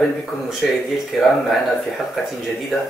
مرحبا بكم مشاهدي الكرام معنا في حلقة جديدة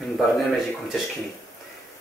من برنامجكم تشكيل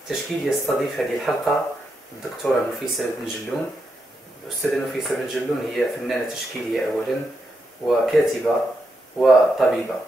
تشكيل يستضيف هذه الحلقة الدكتورة نفيسة بن جلون. الأستاذة نفيسة بن جلون هي فنانة تشكيلية أولا وكاتبة وطبيبة.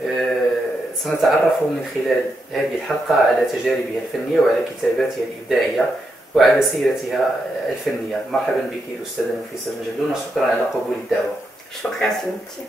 أه، سنتعرف من خلال هذه الحلقة على تجاربها الفنية وعلى كتاباتها الإبداعية وعلى سيرتها الفنية. مرحبا بك الأستاذة نفيسة بن جلون. وشكرا على قبول الدعوة. شكرا سمتي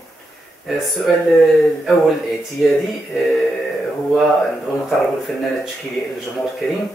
السؤال الأول الاعتيادي آه، هو نقرب الفنانة التشكيلية إلى الجمهور الكريم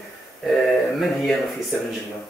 آه، من هي نفيسة بن جلون؟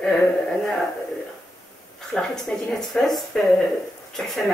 آه، أنا خلقت مدينة فاس في تحفة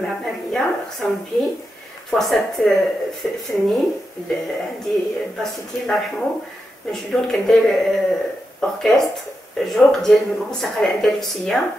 معمارية أقسام بي في وسط فني عندي باسيتي الله يرحمه من جلون كان داير أوركستر جوق ديال الموسيقى الأندلسية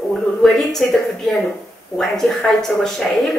والوالد تيدير البيانو وعندي خالته وشعير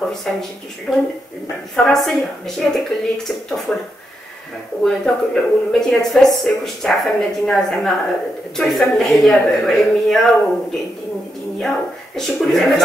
بروفيسور مجيد جلون الفرنسيه ماشي هذيك اللي كتب الطفولة. ودوك ومدينه فاس كلشي تعرفها مدينه زعما تحفه من ناحيه علميه ودينيه هادشي كله زعما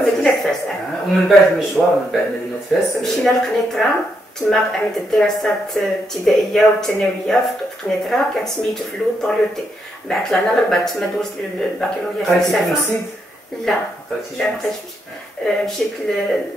مدينة فاس آه. ومن بعد المشوار من بعد مدينة فاس. مشينا لقنيطرة. تما عملت الدراسات الابتدائيه والثانويه في قنيطرة. كانت سميتو في الأول طولوتي بعد طلعنا للرباط تما دوزت البكالوريا في لا. لا مشيت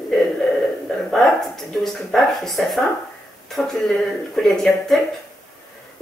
للرباط دوزت الباك في الفلسفه دخلت الكليه ديال الطب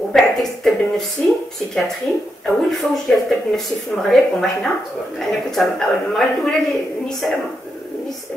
وبعد ديت الطب النفسي psychiatrie اول فوج ديال الطب النفسي في المغرب هما حنا أنا كنت المره الاولى النساء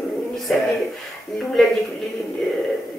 النساء الاولى اللي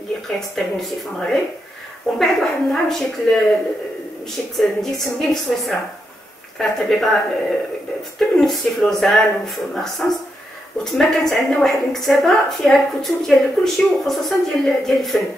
اللي قريت الطب النفسي في المغرب ومن بعد واحد النهار مشيت مشيت ندير تمرين في سويسرا كانت طبيبه آه، في الطب النفسي في لوزان وفي مارسانس وتما كانت عندنا واحد المكتبه فيها الكتب ديال كلشي وخصوصا ديال ديال الفن.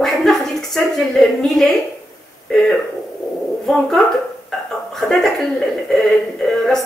النهار خديت كتاب ديال ميلي آه، وفون كوغ خدا داك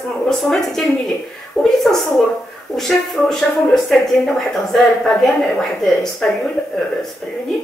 الرسومات ديال ميلي. وبديت نصور. وشاف شافوا الأستاذ ديالنا واحد غزال باغان واحد إسبانيول آه، إسبانيولي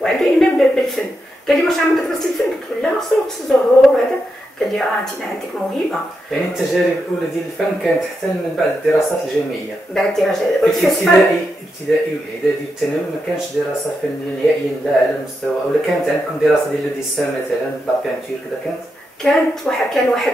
وعنده إيمان بالفن. قال لي واش عمرك درستي الفن؟ قلت له لا صورت الزهور وهذا. قال لي آه انت عندك موهبة. يعني التجارب الأولى ديال الفن كانت حتى من بعد الدراسات الجامعية. بعد الدراسات الابتدائي الابتدائي والإعدادي والثانوي ما كانش دراسة فنية نهائيا لا على المستوى أو كانت عندكم دراسة ديال ال dessin مثلا la peinture كذا كانت؟ كانت واحد كان واحد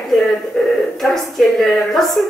درس ديال الرسم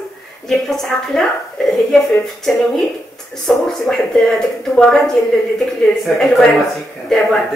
اللي بقات عاقلة هي في الثانوي. صورت واحد هذاك الدوران ديال ديك الألوان. دابا.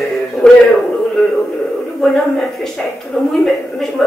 وأنا كيفاش عيطت له المهم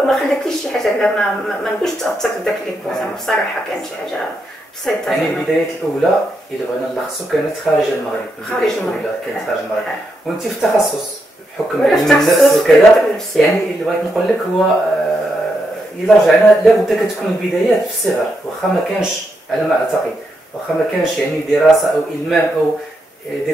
ما خلاتليش شي حاجة ما ما نقولش تأثر بداك لي زعما بصراحة كانت شي حاجة بسيطة. يعني البدايات الأولى إلا بغينا نلخصوا كانت خارج المغرب. خارج المغرب. كانت خارج المغرب. وانت في تخصص بحكم علم النفس وكذا. يعني اللي بغيت نقول لك هو آه إلا رجعنا لابد كتكون البدايات في الصغر. واخا ما كانش على ما أعتقد واخا ما كانش يعني دراسة أو إلمام أو دي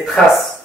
تخاص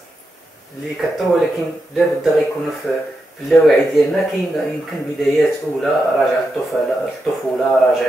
اللي كطو ولكن لابد غيكونوا في في اللاوعي ديالنا كاين يمكن بدايات أولى راجع للطفولة الطفوله راجع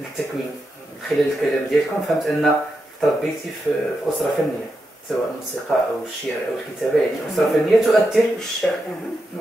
للتكوين. من خلال الكلام ديالكم فهمت أن تربيتي في أسرة فنية سواء الموسيقى أو الشعر أو الكتابة يعني أسرة فنية تؤثر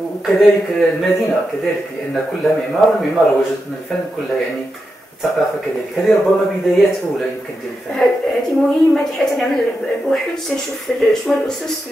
وكذلك المدينة كذلك لأن كلها معمار والمعمار هو جزء من الفن كلها يعني الثقافه كذلك. هذه ربما بدايات أولى يمكن ديال الفن. هذه مهمة حتى نعمل بوحدي نشوف شنو الأسس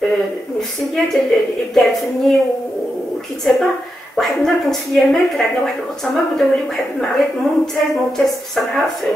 ديال الابداع الفني والكتابه واحد النهار كنت في اليمن كان عندنا واحد المؤتمر وداو لي واحد المعرض ممتاز ممتاز في صنعاء في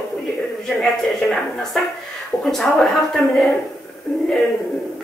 جامعه جامعة النصر وكنت هابطة من من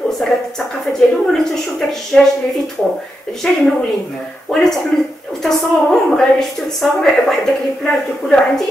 وزارة الثقافة ديالهم وأنا تنشوف داك الدجاج les vitraux. الدجاج ملولين نعم. وأنا تعمل وتصورهم شفتو تصاور واحد داك les plages de couleurs عندي.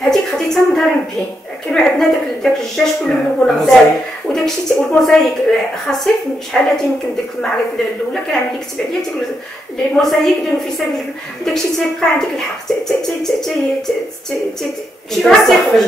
هذيك خديتها من دار به كانوا عندنا داك داك الدجاج كله ملون غزال وداك الشيء والموزايك خاصيت شحال هادي يمكن ديك المعرض الأولى كان عامل يكتب عليا تيقول les mosaïques ديال نفيسه داك الشيء تيبقى عندك الحق. تي تي تي تي تي تي شي نهار تيخرج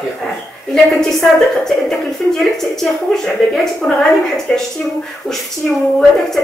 كيخرج. إلا كنتي صادق داك الفيلم ديالك تيخرج. على بها تيكون غالي حيت عشتي وشفتي وهذاك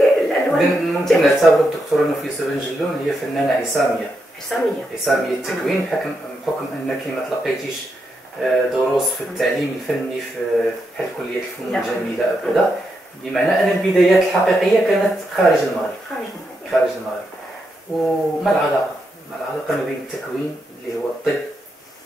الألوان. ممكن نعتبر الدكتورة نفيسة بن جلون هي فنانة عصامية. عصاميه عصاميه التكوين بحكم بحكم انك ما تلقيتيش آه، دروس في التعليم الفني في بحال كلية الفنون الجميلة أو كذا بمعنى أن البدايات الحقيقية كانت خارج المغرب. خارج المغرب. خارج المغرب. وما العلاقة؟ ما العلاقة ما بين التكوين اللي هو الطب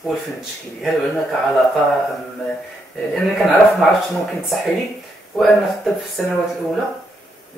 والفن التشكيلي؟ هل هناك علاقة أم؟ لأن كنعرف ما عرفتش ممكن تصحي لي وأن في الطب في السنوات الأولى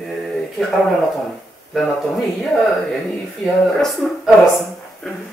آه، كيقراو ال anatomie ال anatomie هي يعني فيها الرسم الرسم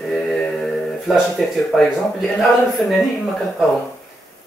آه، في ال architecture par exemple لأن أغلب الفنانين إما كنلقاهم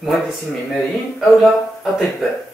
مهندسين معماريين أو لا أطباء.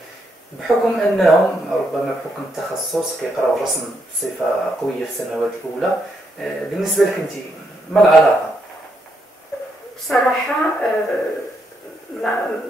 بحكم أنهم ربما بحكم التخصص كيقراو الرسم بصفة قوية في السنوات الأولى. آه، بالنسبة لك أنت ما العلاقة؟ بصراحة ما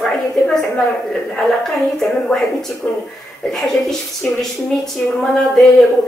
في دابا زعما العلاقه هي زعما واحد ملي تيكون الحاجة اللي شفتي ولا شميتي والمناظر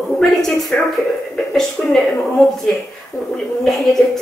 هما اللي تيدفعوك باش تكون مبدع. ومن ناحيه ديال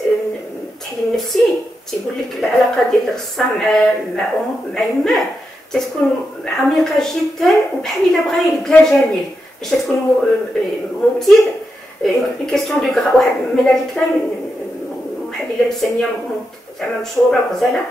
التحليل النفسي تيقول لك العلاقة ديال الرسام مع مع مع يماه تتكون عميقة جدا وبحال إلا بغا يبدا جميل باش تكون مبتدع une question de واحد من هذيك محلله نفسانيه زعما مشهورة غزالة.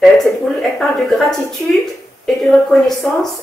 تقول elle parle de gratitude et de reconnaissance.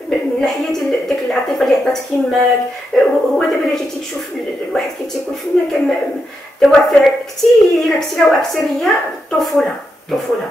من ناحيه ديك العاطفه اللي عطاتك يماك هو دابا الا جيتي تشوف الواحد كي تيكون فنان كان دوافع كثيره كثيره واكثريه الطفوله الطفوله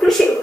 كل شيء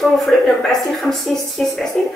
طفوله أربع سنين خمس سنين ست سنين سبع سنين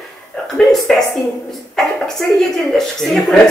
قبل سبع سنين اكثريه ديال الشخصيه كلها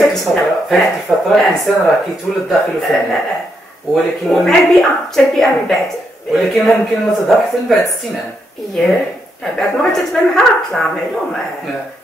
في هذيك الفترة الانسان راه كيتولد داخله فنان ولكن ومع البيئه حتى البيئه من بعد ولكن ممكن ما تظهر حتى من بعد 60 عام اييه بعد ما تتبان معها طلع معلوم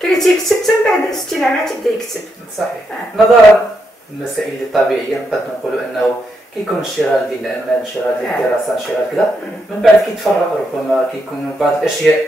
كاين اللي تيكتب حتى من بعد 60 عام تيبدا يكتب. صحيح. آه. نظرا للمسائل اللي طبيعيه نقدر نقولوا أنه كيكون انشغال ديال الأعمال انشغال ديال الدراسة انشغال كذا. من بعد كيتفرغ ربما كيكون بعض الأشياء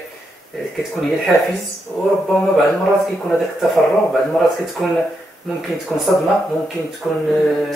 كتكون هي الحافز وربما بعض المرات كيكون هذاك التفرغ بعض المرات كتكون ممكن تكون صدمة ممكن تكون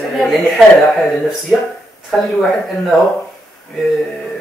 يعني حالة حالة نفسية تخلي الواحد أنه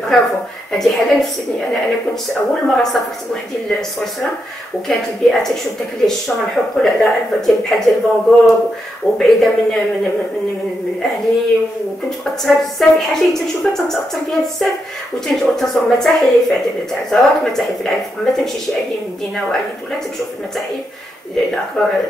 برافو هذه حاله نفسيه أنا أنا كنت أول مرة سافرت بوحدي لسويسرا وكانت البيئة تنشوف داك لي شون الحقول على ديال بحال ديال فان وبعيدة من من من, من, من أهلي وكنت مأثره بزاف الحاجة اللي تنشوفها تنتأثر بها بزاف وتنزور متاحف تاع زارت متاحف العالم ما تمشيش أي مدينة وأي دولة تنشوف المتاحف الاكبر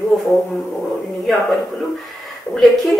لوفر ونيويورك وهذا كله. ولكن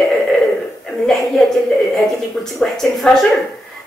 من ناحية ديال هذه اللي قلتي واحد تنفجر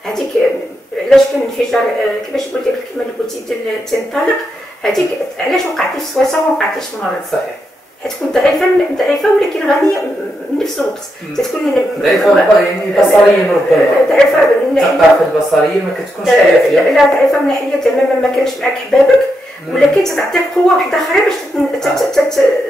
هذيك علاش كننفجر كيفاش قلت لك كما قلتي تنطلق هذيك علاش وقعتي في سويسرا وما وقعتيش في المغرب صحيح. حتكون ضعيفة ضعيفة ولكن غنيه من نفس الوقت. تكون ضعيفة يعني بصريا ربما. ضعيفة من ناحية الثقافه البصرية ما كتكونش كافية. لا ضعيفة من ناحية زعما ما كانش معك حبابك. ولكن تعطيك قوة واحدة أخرى باش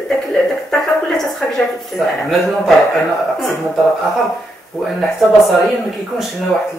داك داك الطاقة كلها تتخرج في صح من هذا المنطلق أنا أقصد منطلق آخر هو أن حتى بصريا ما كيكونش هنا واحد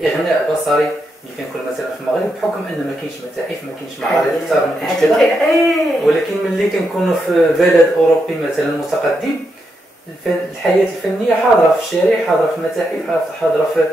الإغناء بصري اللي كنقول مثلا في المغرب بحكم أن ما كاينش متاحف ما كاينش معارض أكثر ما كاينش كذا. إيه. ولكن ملي كنكونوا في بلد أوروبي مثلا متقدم الحياة الفنية حاضرة في الشارع حاضرة في المتاحف حاضرة في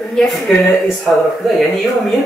الكنائس حاضرة في كذا. يعني يوميا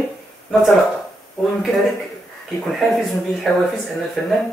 نتلقى ويمكن هذاك كيكون حافز من بين الحوافز أن الفنان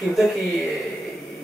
كيبدأ كي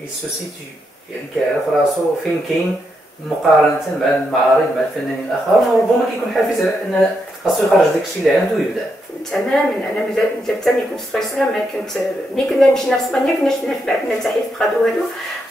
يسوسيتي يعني كيعرف راسو فين كاين مقارنة مع المعارض مع الفنانين الآخرين وربما كيكون حافز على أن خاصو يخرج داك الشيء اللي عنده ويبدأ. تماما أنا مازال حتى ملي كنت في سويسرا ما كنت ملي كنا مشينا في اسبانيا كنا شفنا في بعض المتاحف بقادو هادو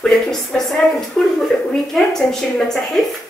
ولكن في سويسرا كنت كل week-end تنمشي للمتاحف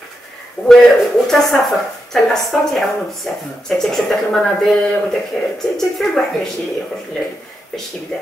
وتسافر حتى الأسفار تيعاونوا بزاف حتى تشوف داك المناظر وداك تدفع الواحد باش يخرج باش يبدع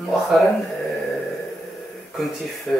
مؤخرا أه، كنت في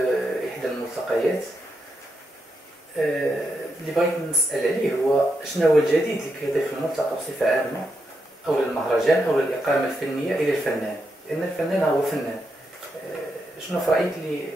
إحدى الملتقيات. أه، اللي بغيت نسأل عليه هو شنو هو الجديد اللي كيضيف الملتقى بصفة عامة؟ أو للمهرجان أو للاقامه الفنية إلى الفنان. لأن الفنان هو فنان. شنو في رايك اللي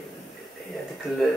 هذيك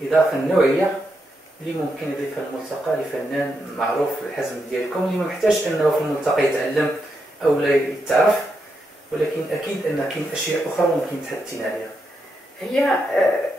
الاضافه النوعيه اللي ممكن يضيفها الملتقى لفنان معروف في الحزم ديالكم اللي ما محتاج انه في الملتقى يتعلم أو لا يتعرف ولكن أكيد ان كاين اشياء أخرى ممكن تحدثين عليها. هي آه،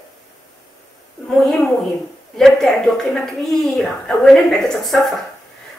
مهم مهم. لابد عنده قيمة كبيرة. اولا بعد تتسافر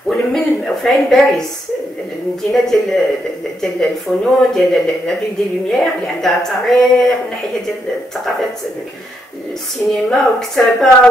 ولمن فاين باريس المدينة ديال ديال الفنون ديال لا فيل دي لوميير اللي عندها تاريخ من ناحية ديال الثقافات السينما والكتابة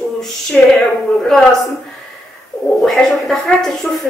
والشعر والرسم. وحاجة واحدة أخرى تشوف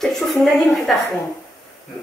تشوف فنانين واحد آخرين.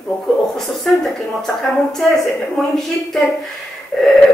وخصوصا ذاك الملتقى ممتاز مهم جدا.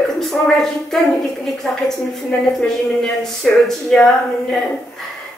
كنت مسرورة جدا اللي تلاقيت من الفنانات ماجي من السعودية من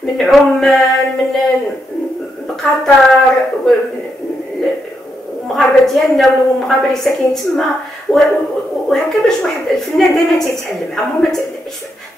من عمان من قطر ومغاربة ديالنا والمغاربة اللي ساكنين تما. وهكا باش واحد الفنان دائما تيتعلم. عمو ما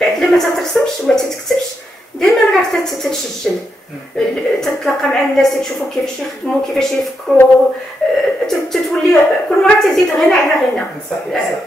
بعد لما تترسمش وما تتكتبش دائما راك تتسجل. تتلاقى مع الناس تشوفوا كيفاش يخدموا كيفاش يفكروا. تتولي كل مرة تزيد غنى على غنى. صحيح صحيح.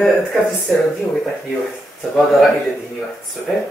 ذكرتي السعوديه ويطيح لي واحد تبادر إلى ذهني واحد السؤال.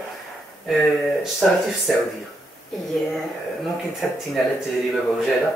اشتغلتي في السعودية. Yeah. ممكن تحدثينا على التجربة بعجاله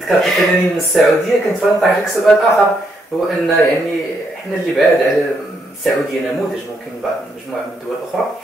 ذكرتي انني من السعودية كنت نطرح لك سؤال آخر هو أن يعني إحنا اللي بعاد على السعودية نموذج ممكن بعض مجموعة من الدول الاخرى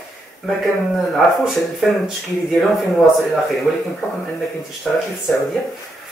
ما كنعرفوش الفن التشكيلي ديالهم فين واصل إلى آخره ولكن بحكم أنك انت اشتغلتي في السعودية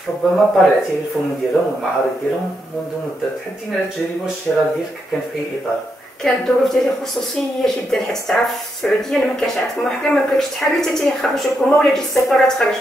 ربما طلعتي على الفنون ديالهم والمعارض ديالهم منذ مدة. تحدثينا على التجربة والاشتغال ديالك كان في أي إطار؟ كانت الظروف ديالي خصوصية جدا حيت تعرف في السعودية ما كانش عندك محكمة ما كانش تحرك حتى يخرجوك هما ولا تجي السفارة تخرج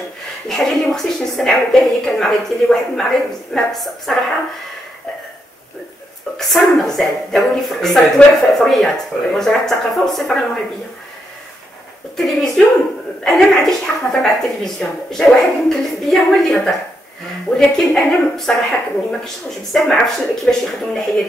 الحاجة اللي ما خصنيش نستنعوا بها هي كان المعرض ديالي واحد المعرض بصراحة كسرنا غزال داو لي كسرت في الرياض وزارة الثقافة والسفارة المغربية. التلفزيون أنا ما عنديش الحق نهضر مع التلفزيون. جا واحد مكلف بيا هو اللي هضر ولكن أنا بصراحة ما كنشغلش بزاف ما عرفتش كيفاش يخدموا من الناحيه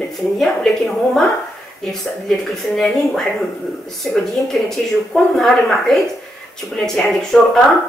الفنية ولكن هما اللي دوك الفنانين واحد السعوديين كانوا تيجيو كل نهار المعرض تيقول انت عندك جرأة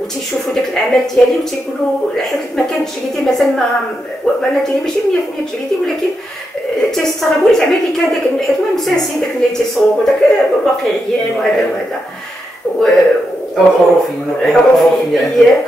وتيشوفوا داك الأعمال ديالي وتيقولوا حيت ما كانت تجريدي مازال ما أنا ديالي ماشي 100% تجريدي ولكن تيستغربوا زعما اللي كان داك حيت ما مسانسين داك اللي تيصوروا داك الواقعيين وهذا وهذا. أو حروفيين حروفيين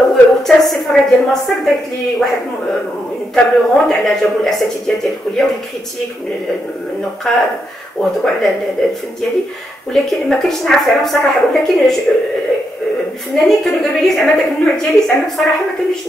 وتا السفاره ديال مصر دارت لي واحد table ronde على جابوا الأساتذة ديال الكلية وال critiques النقاد وهضروا على الفن ديالي. ولكن ما كنتش نعرف زعما بصراحة ولكن الفنانين كانوا قالوا لي زعما داك النوع ديالي زعما بصراحة ما كانوش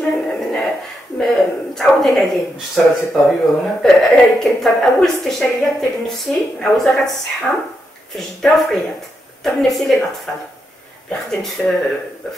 متعودين عليه. اشتغلتي طبيبه هنا؟ كنت أول استشاريه طب نفسي مع وزارة الصحة في جدة وفي الرياض الطب النفسي للأطفال. خدمت في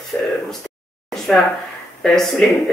في مستشفى سليم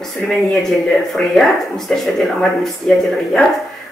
السليمانيه ديال في الرياض مستشفى ديال الأمراض النفسية ديال الرياض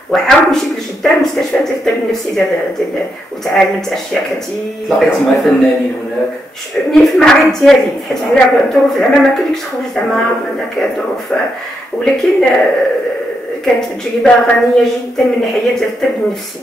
وعاود مشيت لجده المستشفى ديال الطب النفسي ديال ديال وتعلمت أشياء كثيره تلاقيتي مع فنانين هناك؟ في المعرض ديالي حيت حنا الظروف زعما ما كنتش تخرج زعما هذاك الظروف ولكن كانت تجربة غنية جدا من ناحية الطب النفسي.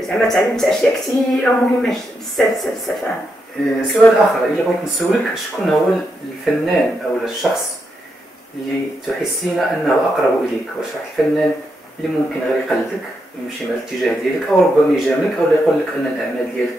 زعما تعلمت أشياء كثيره مهمة بزاف بزاف بزاف. سؤال آخر اللي بغيت نسولك شكون هو الفنان أو الشخص اللي تحسين أنه أقرب إليك؟ واش واحد الفنان اللي ممكن غير يقلدك ويمشي مع الاتجاه ديالك أو ربما يجاملك أو يقول لك أن الأعمال ديالك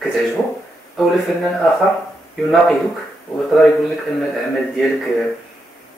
كتعجبو أو فنان آخر يناقضك ويقدر يقول لك أن الأعمال ديالك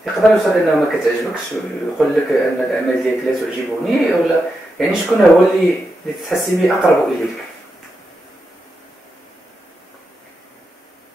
يقدر يوصل انه ما كتعجبكش ويقول لك أن الأعمال ديالك لا تعجبني أو لا. يعني شكون هو اللي اللي تحسي به أقرب إليك؟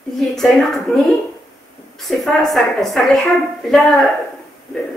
اللي تناقضني بصفة صريحة بلا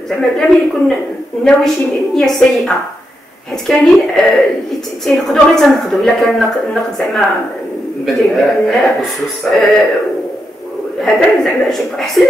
زعما بلا ما يكون ناوي شي نيه سيئة. حيت كاينين آه، اللي تينقدوا غير تنقدوا إلا كان النقد زعما آه، هذا زعما أحسن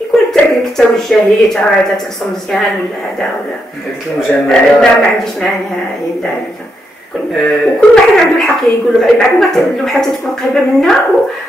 يكون التوجهي ترى ترسم مزيان ولا هذا ولا آه، لا ما عنديش معاه لا لا وكل واحد عنده الحق يقول بعد ما اللوحه تكون قريبة منا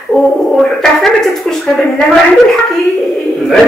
وتاخر ما تكونش قريبة منا عنده الحق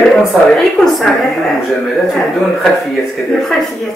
يكون صريح. يكون صريح. بدون مجاملات وبدون خلفيات كذلك. خلفيات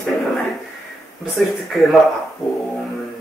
بصفتك مرأة ومن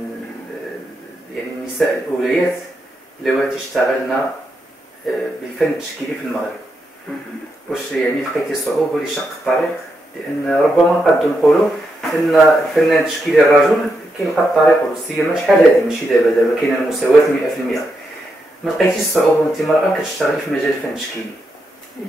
يعني النساء الأوليات اللواتي اشتغلنا بالفن التشكيلي في المغرب. واش يعني لقيتي صعوبة لشق الطريق؟ لأن ربما قد نقولوا أن الفنان التشكيلي الرجل كيلقى الطريق والسير شحال هذه ماشي دابا دابا كاينة المساواة 100% ما لقيتيش صعوبة وانت مرأة كتشتغلي في مجال الفن التشكيلي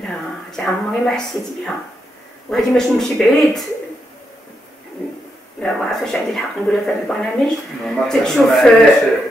لا عمري ما حسيت بها. وهذه باش نمشي بعيد ما عرفتش عندي الحق نقولها في هذا البرنامج. تتشوف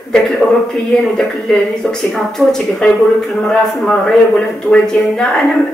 داك الأوروبيين وداك les occidentaux تيبغيو يقولوا لك المرأة في المغرب ولا في الدول ديالنا. أنا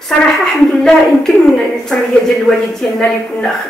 صراحة الحمد لله يمكن التربيه ديال الوالد ديالنا اللي كنا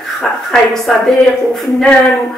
خاي وصديق وفنان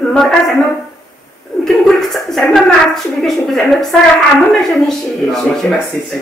المراه زعما يمكن نقول لك زعما ما عرفتش كيفاش نقول زعما بصراحة عمري ما جاني شي ما ما حسيتي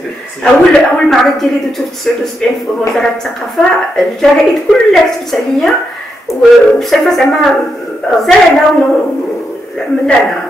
اول أول معرض ديالي درتو في 79 في وزارة الثقافة الجرائد كلها كتبت عليا وبصفة زعما غزالة لا لا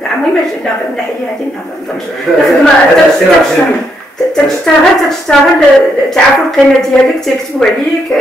لا عمري ما جا من الناحيه هذه ما نظنش تشتغل تشتغل تعرفوا القيمه ديالك تيكتبوا عليك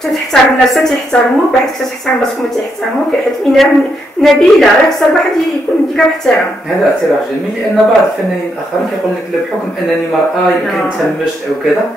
تحترم الناس تيحترموك واحد تحترم راسك ما تيحترموك حيت من نبيله خصها الواحد يكون ديك محترم. هذا اعتراف جميل لأن بعض الفنانين الاخرين كيقول لك لا بحكم أنني مرأة يمكن نعم. تهمشت أو كذا.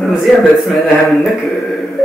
مزيان بعد سمعناها منك.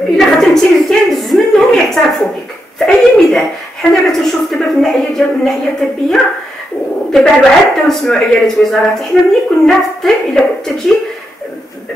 إلا خدمتي مزيان بزاف منهم يعترفوا بك. في أي ميدان. حنا دابا تنشوف دابا في الناحية ديال الناحية الطبية ودابا عاد نسمعوا عيالات وزارات. حنا ملي كنا في الطب إلا كنت تجي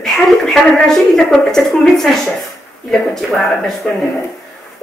بحالك بحال الراجل إلا كنت تكون ميدسان شاف. إلا كنتي واعرة باش تكون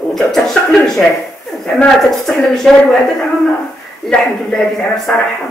وتشق للرجال. زعما تتفتح للرجال وهذا زعما لا الحمد لله هذه زعما بصراحة.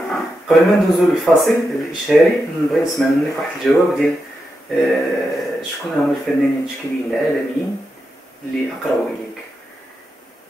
قبل ما ندوزو للفاصل الإشهاري نبغي نسمع منك واحد الجواب ديال آه شكون هما الفنانين التشكيليين العالميين اللي أقربوا إليك؟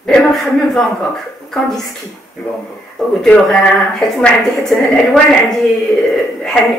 دائما نخمم فان كوك كانديسكي. ودوغان حيت ما عندي حتى الالوان عندي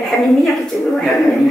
حميمية كيتقولوا. حميمية.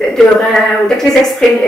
دوغان وداك لي زيكسبريم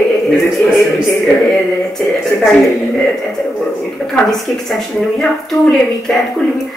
كانديسكي كنت نمشي لنويورك تو لي ويكاند كل ويك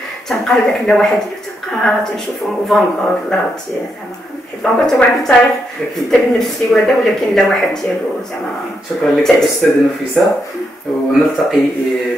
داك اللوحه ديالو تنبقى تنشوف فان الله زعما حيت فان كوك هو عنده التاريخ حتى بالنفسي وهذا ولكن اللوحات ديالو زعما. شكرا لك أستاذة نفيسة. ونلتقي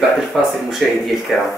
بعد الفاصل مشاهدي الكرام.